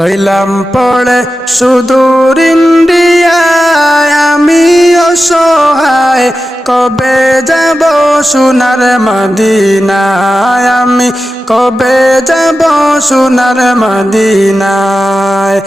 রইলাম পড়ে সুদূর ইন্ডিয়ায় আমি অসহায়, কবে যাব সোনার মদিনায়? আমি কবে যাব সোনার মদিনায়?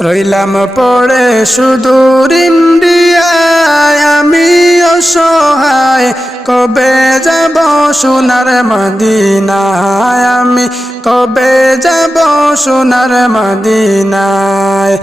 রইলাম, পড়ে সুদূর ইন্ডিয়ায় আমি অসহায় কবে যাব সোনার মদিনায়? আমি কবে যাব সোনার মদিনায়?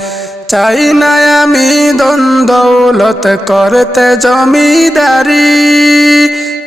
চাই না আমি দ্বন্দ্বলত করতে জমিদারি।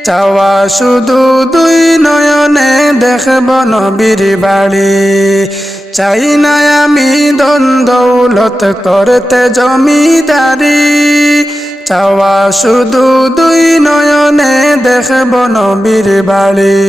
চাওয়া শুধু দুই নয়নে দেখব নবীর বাড়ি। চাই না আমি দ্বন্দ্বলত করতে জমিদারি। চাওয়া শুধু দুই নয়নে দেখব নবীর বাড়ি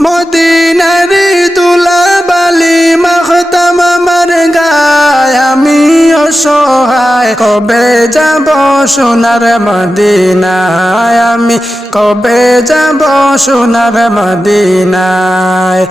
মদিনারি তুলা বালি মাখতাম আমার গায়। আমি অসহায়, কবে যাব সোনার মদিনায়? আমি কবে যাব সোনার মদিনায়?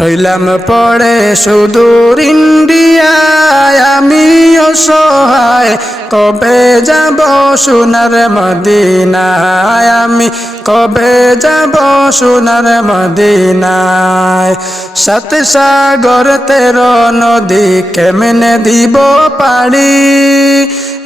রইলাম পড়ে সুদূর ইন্ডিয়ায়। আমি অসহায় কবে যাব সোনার মদিনায়? আমি কবে যাব সোনার মদিনায়? সাত সাগর তের নদী কেমনে দিব পাড়ি?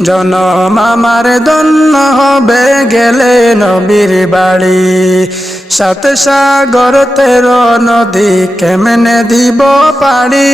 জনম আমার দন্য হবে গেলে নবীর বাড়ি। সাত সাগর তের নদী কেমনে দিব পাড়ি?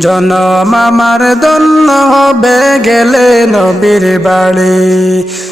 জনম আমার দন্য হবে গেলে নবীর বাড়ি।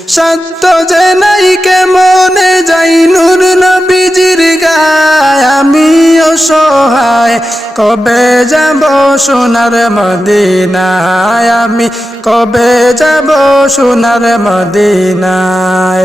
সত্য যে নাই কেমনে যাই নূর নবীজির গায়। আমি অসহায় কবে যাব সোনার মদিনায়? আমি কবে যাব সোনার মদিনায়?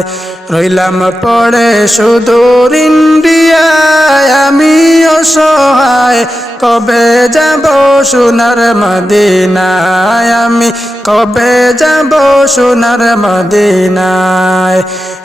রইলাম পড়ে সুদূর ইন্ডিয়ায় আমি অসহায় কবে যাব সোনার মদিনায়? আমি কবে যাব সোনার মদিনায়?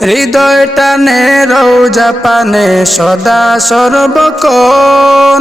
হৃদয় টানে রৌজা পানে সদা সর্বকন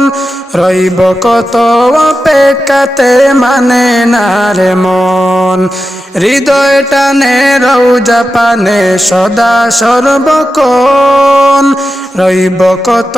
রইব কত অপেক্ষাতে মানে না রে মন। হৃদয় টানে রৌজা পানে, সদা সর্বকন রইব কত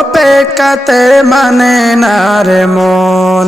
অপেক্ষাতে মানে না রে মন।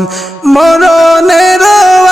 মরণের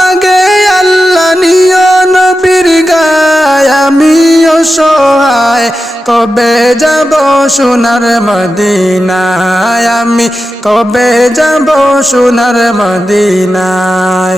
আগে আল্লাহ নিয় নবীর গায় আমি অসহায় কবে যাব সোনার মদিনায়? আমি কবে যাব সোনার মদিনায়?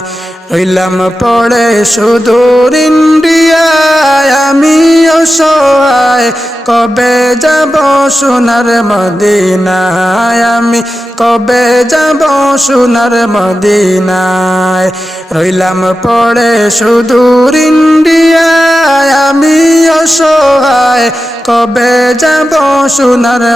রইলাম পড়ে সুদূর ইন্ডিয়ায় আমি অসহায় কবে যাব সোনার মদিনায় আমি কবে যাব সোনার মদিনায়? রইলাম পড়ে সুদূর ইন্ডিয়ায়, আমি অসহায়। কবে যাব সোনার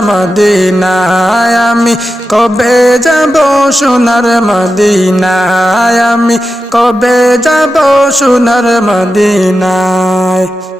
মদিনায়, আমি কবে যাব সোনার মদিনায়, আমি কবে যাব সোনার মদিনায়?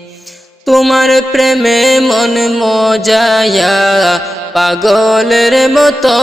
তোমার প্রেমে মন মজায়া পাগলের মতো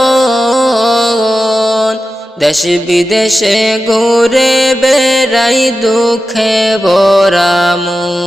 দেশ বিদেশে ঘুরে বেড়াই দুঃখে বরামন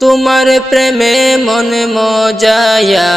তোমার প্রেমে মন মজায়া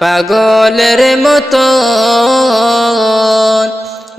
পাগলের মতো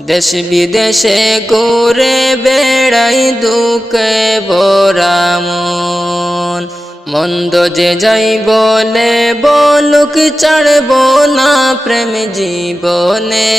দেশ বিদেশে ঘুরে বেড়াই দুঃখে বরামন মন্দ যে যাই বলে, বলুক ছাড়ব না প্রেম জীবনে।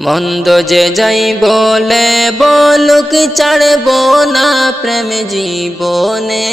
মন্দ যে যাই বলে, বলুক ছাড়ব না প্রেম জীবনে।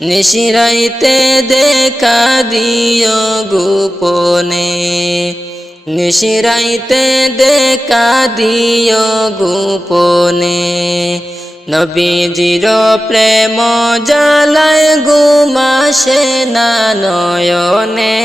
নিশিরাইতে দেখা দিও গোপনে। নিশিরাইতে দেখা দিও গোপনে। নবীজির প্রেম জালায় গুমাসে না নয়নে।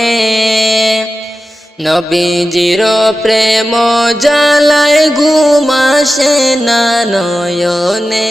নবীজির প্রেম জালায় ঘুমাসে না নয়নে।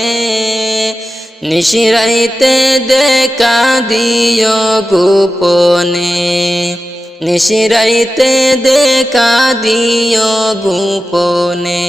নিশিরাইতে দেখা দিও গোপনে। নিশিরাইতে দেখা দিও গোপনে।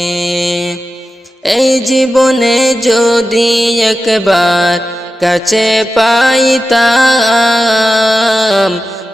এই জীবনে যদি একবার কাছে পাইতাম,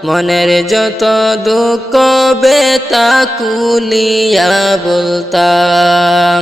মনের যত দুঃখ বেতা কুলিয়া বলতাম।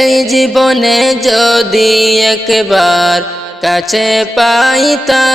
এই জীবনে যদি একবার কাছে পাইতাম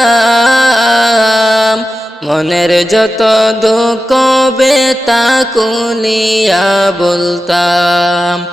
মনের যত দুঃখ বেতা কুলিয়া বলতাম,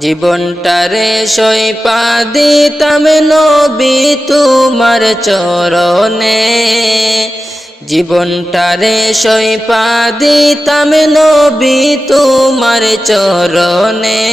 জীবনটারে সইপা দিতাম নবী তোমার চরণে। জীবনটারে সইপা দিতাম নবী তোমার চরণে।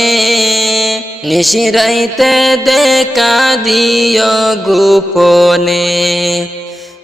নিশিরাইতে দেখা দিও গোপনে।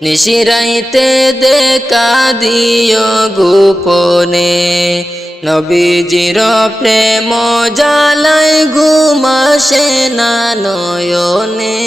নিশিরাইতে দেখা দিও গোপনে। নবীজির প্রেম জালাই ঘুমাসে না নয়নে।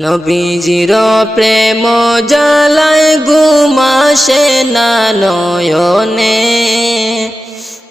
নবীজির প্রেম জালাই ঘুমাসে না নয়নে।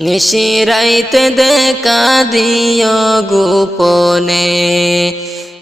নিশিরাইতে দেখা দিও গোপনে।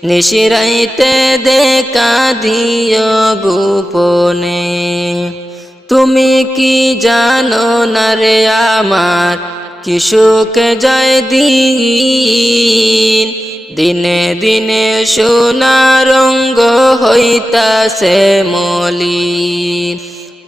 নিশিরাইতে দেখা দিও গোপনে। তুমি কি জানো না রে আমার কিশুকে যায় দিন? দিনে দিনে সোনা রঙ্গ হইতাছে মলিন।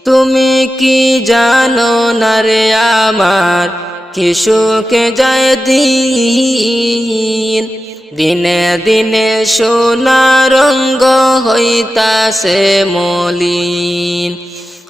তুমি কি জানো না রে আমার কিশুকে যায় দিন? দিনে দিনে সোনা রঙ্গ হইতাছে মলিন।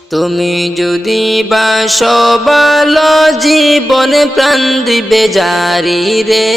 তুমি যদি বাস ভালো জীবন প্রাণ দিবে জারি রে।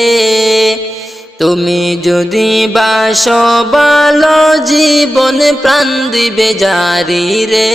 তুমি যদি বাস ভালো জীবন প্রাণ দিবে জারি রে।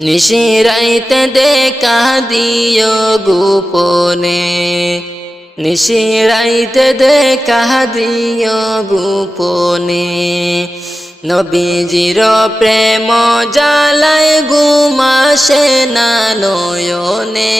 নিশিরাইতে দেখা দিও গোপনে। নিশিরাইতে দেখা দিও গোপনে। নবীজির প্রেম জালায় গুমাসে না নয়নে।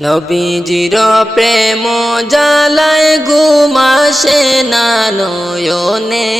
নবীজির প্রেম জালায় গুমাসে না নয়নে।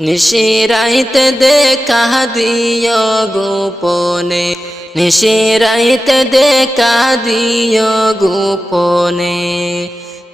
নিশিরাইতে দেখা দিও গোপনে। নিশিরাইতে দেখা দিও গোপনে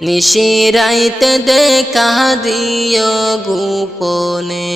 নিশিরাইতে দেখা দিও গোপনে।